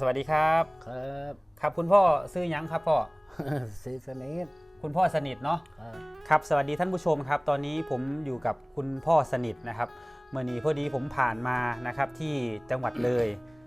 สวัสดีครับครับครับคุณพ่อซื้อหยังครับพ่อสีสนิทคุณพ่อสนิทเนาะครับครับสวัสดีท่านผู้ชมครับ ตอนนี้ผมอยู่กับคุณพ่อสนิทนะครับเมื่อนี้พอดีผมผ่านมานะครับที่จังหวัดเลย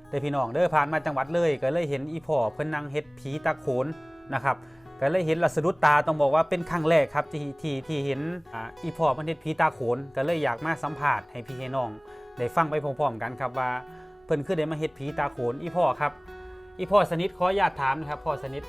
เด้อพี่น้องเด้อผ่านมาจังหวัดเลย ก็เลยเห็นอีพ่อเพิ่นนั่งเฮ็ดผีตาโขนนะครับก็เลยเห็นและสะดุดตาต้องบอกว่าเป็นครั้งแรกครับที่ที่ที่เห็นอ่าอีพ่อเพิ่นเฮ็ดผีตาโขนก็เลยอยากมาสัมภาษณ์ให้พี่ให้น้องได้ฟังไปพร้อมๆกันครับว่า เพิ่นคือได้มาเฮ็ดผีตาโขนอีพ่อครับ อีพ่อสนิทขออนุญาตถามนะครับพ่อสนิท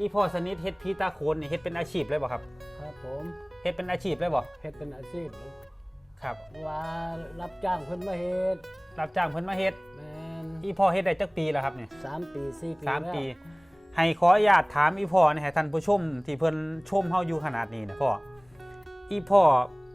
อีพ่อสนิทเฮ็ดผีตาโขนนี่เฮ็ดเป็นอาชีพเลยบ่ครับครับผมเฮ็ดเป็นอาชีพเลยบ่เฮ็ดเป็นอาชีพครับว่ารับจ้างเพิ่นมาเฮ็ดรับจ้างเพิ่นมาเฮ็ดแม่นอีพ่อเฮ็ดได้จักปีแล้วครับเนี่ยสามปีสี่ปีสามแล้วปี ให้ขออนุญาตถามอีพ่อนะฮะท่านผู้ชมที่เพิ่นชมเฮาอยู่ขนาดนี้นะพ่ออีพ่อ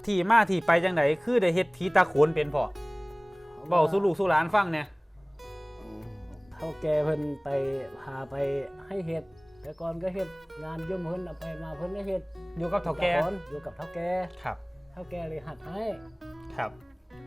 ที่มาที่ไปจังไดคือได้เฮ็ดผีตาโขนเป็นพ่อ เว้าสู่ลูกสู่หลานฟังเนี่ยอืมเท่าแก่เพิ่นไปพาไปให้เฮ็ด แต่ก่อนก็เฮ็ดงานยุ่มเพิ่นเอาไปมาเพิ่นก็เฮ็ดอยู่กับเฒ่าแก่ตะอนอยู่กับเท่าแก่ครับเท่าแก่เลยหัดให้ครับ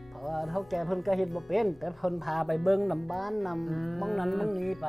เพราะว่าเท่าแก่เพิ่นก็เฮ็ดบ่เป็น แต่เพิ่นพาไปเบิ่งนำบ้านนำอืมบ้องนั้นบ้องนี้ไป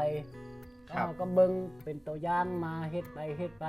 ครับเราก็เบิ่งเป็นตัวอย่างมาเฮ็ดไปเฮ็ดไป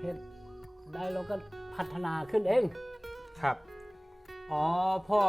เฮ็ดได้เราก็พัฒนาขึ้นเอง ครับ อ๋อพ่อ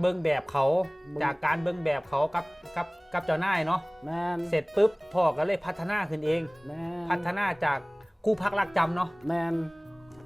เบิ่งแบบเขาเบิ่งจากการเบิ่งแบบเขากับกับกับเจ้านายเนาะแม่นเสร็จปุ๊บพ่อก็เลยพัฒนาขึ้นเอง แม่นพัฒนาจากครูพักรักจำเนาะแม่น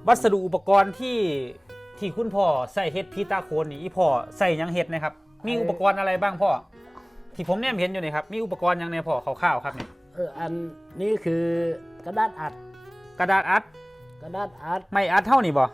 วัสดุอุปกรณ์ที่ที่คุณพ่อใส่เฮ็ดพีตาโคนนี่อีพ่อใส่หยังเฮ็ดนะครับ มีอุปกรณ์อะไรบ้างพ่อที่ผมเนี่ยเห็นอยู่นี่ครับมีอุปกรณ์หยังในพ่อคร่าวๆครับนี่เอออันนี้คือกระดาษอัด กระดาษอัดกระดาษอัด ไม่อัดเท่านี่บ่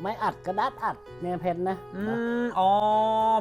ไม้อัดกระดาษอัดแม่นแผ่นนะ อืม อ๋อ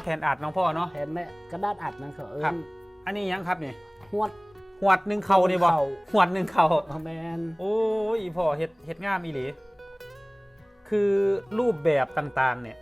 แผ่นอัดน้องพ่อเนาะ แผ่นแม่กระดาษอัดนั่นเขาเอิ้ครับ นอันนี้หยังครับนี่หวด หวดหนึ่งเข่านี่บ่ข่า หวดหนึ่งเข่าแม่นโอ้ยอีพ่อเฮ็ดเฮ็ดงามอีหลีคือรูปแบบต่างๆเนี่ย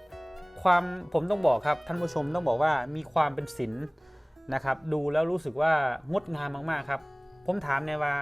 ความผมต้องบอกครับท่านผู้ชมต้องบอกว่ามีความเป็นศิลป์นะครับ ดูแล้วรู้สึกว่างดงามมากๆครับ ผมถามเนี่ยว่า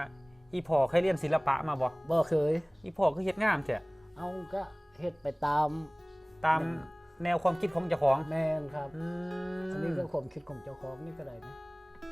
อีพ่อเคยเรียนศิลปะมาบ่บ่เคย อีพ่อก็เฮ็ดงามแท้เอาก็เฮ็ดไปตามตาม แนวความคิดของเจ้าของแม่นครับอืมอันนี้ก็ความคิดของเจ้าของนี่ก็ได้นะ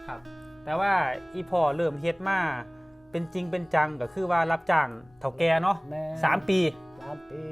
ครับ แต่ว่าอีพ่อเริ่มเฮ็ดมาเป็นจริงเป็นจังก็คือว่ารับจ้างเฒ่าแก่เนาะแม่นสามปีสามปี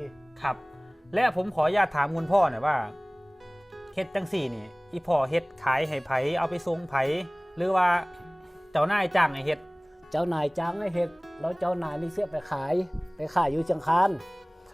ครับ และผมขออนุญาตถามคุณพ่อหน่อยว่าเฮ็ดจังสี่นี่อีพ่อเฮ็ดขายให้ไผเอาไปส่งไผหรือว่าเจ้านายจ้างให้เฮ็ดเจ้านายจ้างให้เฮ็ดแล้วเจ้านายนี่เสียไปขาย ไปขายอยู่เชียงคาน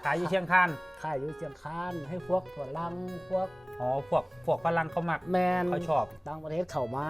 ขายอยู่เชียงคาน ขายอยู่เชียงคานให้พวกถั่วลังพวกอ๋อพวกพวกฝรั่งเขามักแมนเขาชอบต่างประเทศเข้ามา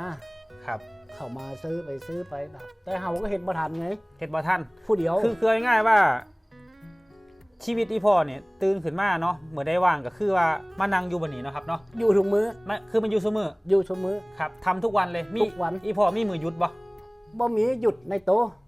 ครับ เข้ามาซื้อไปซื้อไปนะแต่เฮาก็เฮ็ดบ่ทันไงเฮ็ดบ่ทันผู้เดียวคือคือง่ายๆว่า ชีวิตอีพ่อเนี่ยตื่นขึ้นมาเนาะเมื่อได้ว่างก็คือว่ามานั่งอยู่บนนี้เนาะครับเนาะอยู่ทุกมื้อมันคือมันอยู่เสมออยู่ทุกมื้อครับทำทุกวันเลยมีทุกวันอีพ่อมีมือหยุดบ่บ่มีหยุดในโตะครับ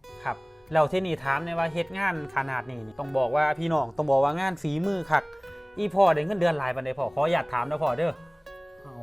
แล้วเทนี่ถามเนี่ยว่าเฮ็ดงานขนาดนี้นี่ต้องบอกว่าพี่น้องต้องบอกว่างานฝีมือคักอีพ่อได้เงินเดือนหลายปานใดพ่อขออยากถามนะพ่อเด้อเอ้า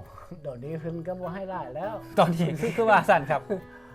เดี๋ยวนี้เพิ่นก็บ่ให้ได้แล้วตอนนี้คือคือว่าสั่นครับ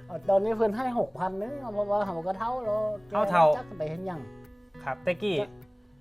เอาตอนนี้เพิ่นให้6,000นึงเอาเพราะว่าเฮาก็เท่าแล้วแกเอาเท่า จักไปเฮ็ดหยังครับแต่กี้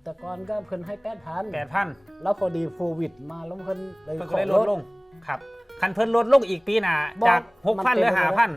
แต่ก่อนก็เพิ่นให้8,000แปดพันแล้วพอดีโควิดมาแล้วเพิ่นเลยเพิ่นขก็อได้ลลดดลงครับคันเพิ่นลดลงอีกปีหน้าบอกจากหกมันพันเป็นเหลือไปห้าแล้วพัน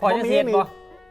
พอจะเสียบ่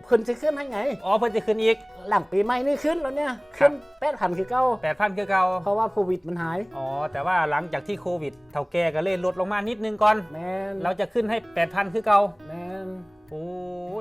เพิ่นสิขึ้นให้ไงอ๋อเพิ่นจะขึ้นอีก หลังปีใหม่นี่ขึ้นแล้วเนี่ยครับขึ้นแปดพันคือเก่าแปดพันคือเก่าเพราะว่าโควิดมันหาย อ๋อ แต่ว่าหลังจากที่โควิดเท่าแก่ก็เลยลดลงมานิดนึงก่อน แมนเราจะขึ้นให้แปดพันคือเก่าแมนโอ้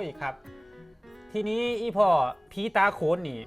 ยครับ ทีนี้อีพ่อผีตาโขนนี่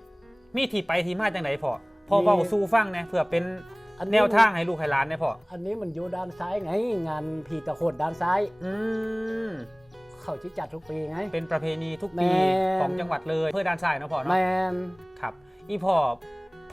มีที่ไปที่มาจังไหนพ่อพ่อเบาสู้ฟังนะเพื่อเป็นอันแนวทางให้ลูกให้หลานนะพ่ออันนี้มันอยู่ด้านซ้ายไงงานผีตะโขนด้านซ้าย อืม เขาที่จัดทุกปีไง เป็นประเพณีทุกปีแม่น ของจังหวัดเลยเพื่อด้านซ้ายเนาะพ่อแมเนาะนครับ อีพ่อ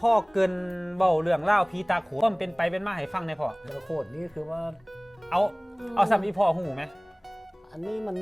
พ่อเกินเบาเรื่องเล่าวผีตาโขนความเป็นไปเป็นมาให้ฟังในอยพ่อตะโขนนี่คือว่า เอาเอาซ้ำอีพ่อหูไหมอันนี้มัน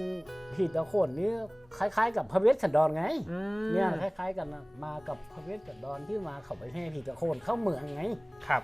ผีตะโขนนี่คล้าย ๆ กับพระเวสสันดรไง อืมเนี่ยคล้าย ๆ กันนะมากับพระเวสสันดรที่มาเขาไปให้ผีตะโขนเข้าเมืองไง ครับ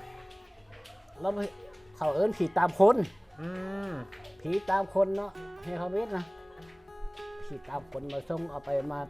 แล้วเขาเอิ้นผีตามคนอืมผีตามคนเนาะให้เขาเวทนะ ผีตามคนมาส่งเอาไปมา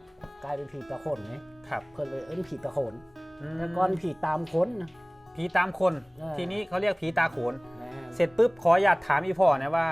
กลายเป็นผีตะโขนไงครับ เพิ่นเลยเอิ้นผีตะโขนอืมแต่ก่อนผีตามคนนะผีตามคนเออทีนี้เขาเรียกผีตาโขนแม่นเสร็จปุ๊บขออยากถามอีพ่อนะว่า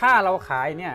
ถ้าเราขายเนี่ย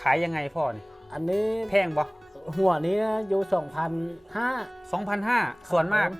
ขายยังไงพ่อนี่อันนี้แพงบ่หัวนี้นะอยู่สองพันห้า2,500ส่วนมากผม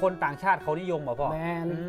คนต่างชาติเขานิยมบ่พ่อแมนอื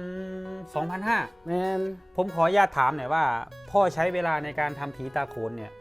ม2,500แมนผมขออนุญาตถามหน่อยว่า พ่อใช้เวลาในการทำผีตาโขนเนี่ย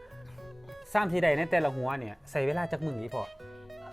สร้างทีใดในแต่ละหัวเนี่ยใส่เวลาจากมือนี่พ่อ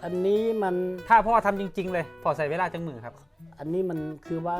อันนี้มันถ้าพ่อทำจริง ๆ เลยพ่อใส่เวลาจากมือครับ อันนี้มันคือว่า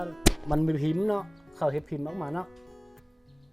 มันมีพิมพ์เนาะเขาเฮ็ดพิมพ์ออกมาเนาะ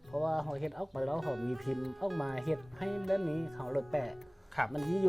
เพราะว่าเขาเฮ็ดออกมาแล้วเขามีพิมพ์ออกมาเฮ็ดให้แบบนี้เขาเลยแปะครับมันยี่โย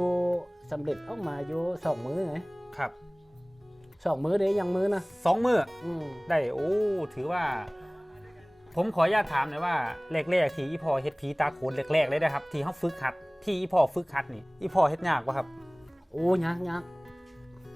สำเร็จออกมาโยสองมือไงครับสองมือเด้ยังมือนะสองมือ อืม ได้โอ้ถือว่า ผมขออนุญาตถามหน่อยว่าแรกๆที่อีพ่อเฮ็ดผีตาโขนแรกๆเลยนะครับที่เขาฝึกหัดที่อีพ่อฝึกหัดนี่อีพ่อเฮ็ดยากปะครับโอ้ยักยัก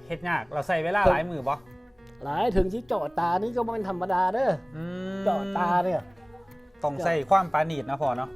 เฮ็ดยากเราใส่เวลาหลายมือบ่หลายถึงที่เจาะตานี่ก็บ่เป็นธรรมดาเด้ออืมเจาะตาเนี่ยต้องใส่ความปราณีตนะพ่อเนาะ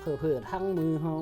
เผื่อๆทั้งมือเขา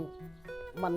มัน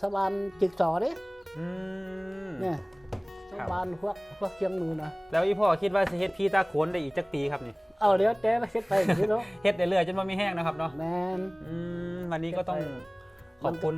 สบานจิกจอเด้อืมเนี่ยสครับบานพวกพวกเคียงมือนะแล้วอีพ่อคิดว่าสิเฮ็ดผีตาโขนได้อีกจักปีครับนี่ เอาเดี๋ยวแจ๊เฮ็ดไปอย่างนี้เนาะเฮ็ดเรื่อยๆจนบ่มีแห้งนะครับเนาะแมนอืมวันนี้ก็ต้องเฮ็ดไปขอบคุณ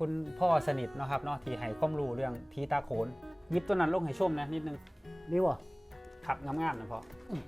คุณพ่อสนิทเนาะครับเนาะที่ให้ความรู้เรื่องผีตาโขนหยิบตัวนั้นลงให้ชมนะนิดนึงนี่วะครับงามๆนะพ่ออม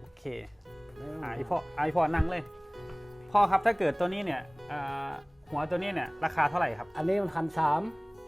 โอเคอ่าอีพ่ออ่าอีพ่อนั่งเลยพ่อครับถ้าเกิดตัวนี้เนี่ยอ่าหัวตัวนี้เนี่ยราคาเท่าไหร่ครับ อันนี้มันพันสาม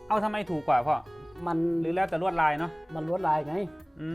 เอาทำไมถูกกว่าพ่อ มันหรือแล้วแต่ลวดลายเนาะมันลวดลายไง อื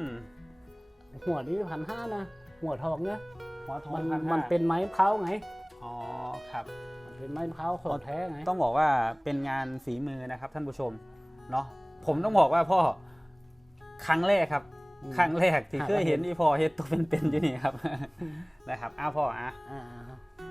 มหัวนี้พันห้านะ หัวทองเนี่ยหัวทองมันพันห้ามันเป็นไม้เผาไง อ๋อครับ มันเป็นไม้เผาของแท้ไง ต้องบอกว่าเป็นงานฝีมือนะครับท่านผู้ชมเนาะผมต้องบอกว่าพ่อครั้งแรกครับอืมครั้งแรกที่อ่าเคยเห็นอีพ่อเฮ็ดตัวเป็นๆอยู่นี่ครับ นะครับอ้าวพ่ออะอ่า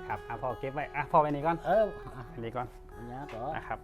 ครับอ้าวพ่อเก็บไว้อะพ่อไว้นี่ก่อนเอออะอันนี้ก่อน อันนี้ก็นะครับ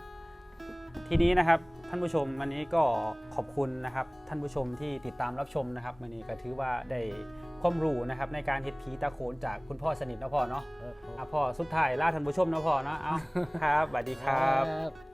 ทีนี้นะครับ ท่านผู้ชมวันนี้ก็ขอบคุณนะครับท่านผู้ชมที่ติดตามรับชมนะครับวันนี้ก็ถือว่าได้ความรู้นะครับในการเฮ็ดผีตาโขนจากคุณพ่อสนิทเนาะพ่อเนาะเอออะพ่อสุดท้ายล่าท่านผู้ชมเนาะพ่อเนาะเอาครับสวัสดีครับครับ